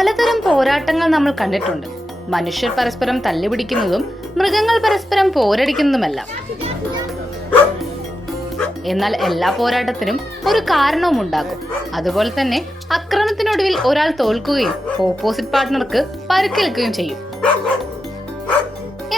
പലതരം പോരാട്ടങ്ങൾ നമ്മൾ കണ്ടിട്ടുണ്ട്. മനുഷ്യർ പരസ്പരം തല്ലുപിടിക്കുന്നതും മൃഗങ്ങൾ പരസ്പരം പോരടിക്കുന്നതുമെല്ലാം. എന്നാൽ എല്ലാ പോരാട്ടത്തിനും ഒരു കാരണവും ഉണ്ടാകും. അതുപോലെ തന്നെ അക്രമത്തിനൊടുവിൽ ഒരാൾ തോൽക്കുകയും ഓപ്പോസിറ്റ് പാർട്ട്ണർക്ക് പരുക്കേൽക്കുകയും ചെയ്യും.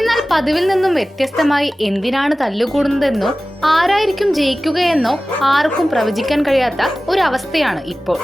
എന്നാൽ പതിവിൽ നിന്നും വ്യത്യസ്തമായി എന്തിനാണ് തല്ലുകൂടുന്നതെന്നോ ആരായിരിക്കും ജയിക്കുകയെന്നോ ആർക്കും പ്രവചിക്കാൻ കഴിയാത്ത ഒരവസ്ഥയാണ് ഇപ്പോൾ.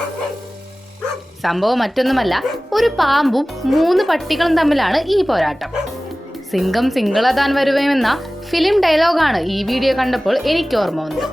സംഭവം മറ്റൊന്നുമല്ല ഒരു പാമ്പും മൂന്ന് പട്ടികളും തമ്മിലാണ് ഈ പോരാട്ടം. സിംഗം സിംഗിളതാൻ വരുവേമെന്ന ഫിലിം ഡയലോഗാണ് ഈ വീഡിയോ കണ്ടപ്പോൾ എനിക്ക് ഓർമ്മ വന്നത്.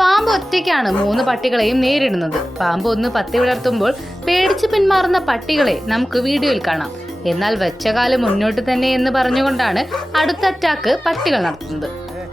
പാമ്പ് ഒറ്റയ്ക്കാണ് മൂന്ന് പട്ടികളെയും നേരിടുന്നത്. പാമ്പ് ഒന്ന് പത്തി വിളർത്തുമ്പോൾ പേടിച്ച് പിന്മാറുന്ന പട്ടികളെ നമുക്ക് വീഡിയോയിൽ കാണാം. എന്നാൽ വെച്ച കാലം മുന്നോട്ട് തന്നെ എന്ന് പറഞ്ഞുകൊണ്ടാണ് അടുത്ത അറ്റാക്ക് പട്ടികൾ നടത്തുന്നത്.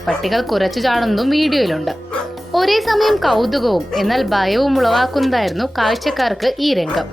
പട്ടികൾ കുറച്ചു ചാടുന്നതും വീഡിയോയിലുണ്ട്. ഒരേ സമയം കൗതുകവും എന്നാൽ ഭയവും ഉളവാക്കുന്നതായിരുന്നു കാഴ്ചക്കാർക്ക് ഈ രംഗം.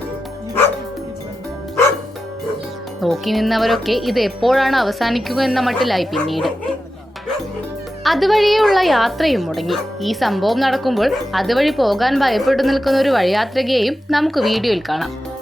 നോക്കി നിന്നവരൊക്കെ ഇത് എപ്പോഴാണ് അവസാനിക്കുക എന്ന മട്ടിലായി പിന്നീട്. അതുവഴിയുള്ള യാത്രയും മുടങ്ങി. ഈ സംഭവം നടക്കുമ്പോൾ അതുവഴി പോകാൻ ഭയപ്പെട്ടു നിൽക്കുന്ന ഒരു വഴിയാത്രികയെയും നമുക്ക് വീഡിയോയിൽ കാണാം.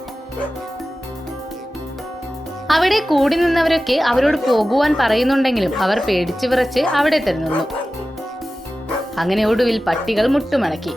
അവിടെ കൂടി നിന്നവരൊക്കെ അവരോട് പോകുവാൻ പറയുന്നുണ്ടെങ്കിലും അവർ പേടിച്ചു വിറച്ച് അവിടെ തന്നെ നിന്നു. അങ്ങനെ ഒടുവിൽ പട്ടികൾ മുട്ടുമടക്കി.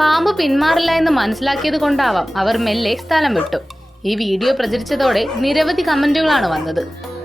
പാമ്പ് പിന്മാറില്ല എന്ന് മനസ്സിലാക്കിയത് കൊണ്ടാവാം അവർ മെല്ലെ സ്ഥലം വിട്ടു. ഈ വീഡിയോ പ്രചരിച്ചതോടെ നിരവധി കമന്റുകളാണ് വന്നത്.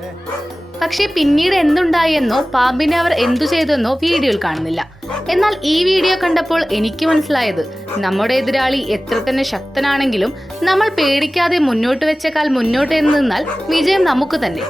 പക്ഷേ പിന്നീട് എന്തുണ്ടായെന്നോ പാമ്പിനെ അവർ എന്തു ചെയ്തെന്നോ വീഡിയോയിൽ കാണുന്നില്ല. എന്നാൽ ഈ വീഡിയോ കണ്ടപ്പോൾ എനിക്ക് മനസ്സിലായത് നമ്മുടെ എതിരാളി എത്ര തന്നെ ശക്തനാണെങ്കിലും നമ്മൾ പേടിക്കാതെ മുന്നോട്ട് വെച്ചേക്കാൾ മുന്നോട്ട് എന്ന് നിന്നാൽ വിജയം നമുക്ക് തന്നെ.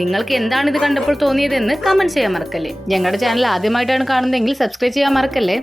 നിങ്ങൾക്ക് എന്താണ് ഇത് കണ്ടപ്പോൾ തോന്നിയതെന്ന് കമന്റ് ചെയ്യാൻ മറക്കല്ലേ? ഞങ്ങളുടെ ചാനൽ ആദ്യമായിട്ടാണ് കാണുന്നതെങ്കിൽ സബ്സ്ക്രൈബ് ചെയ്യാൻ മറക്കല്ലേ?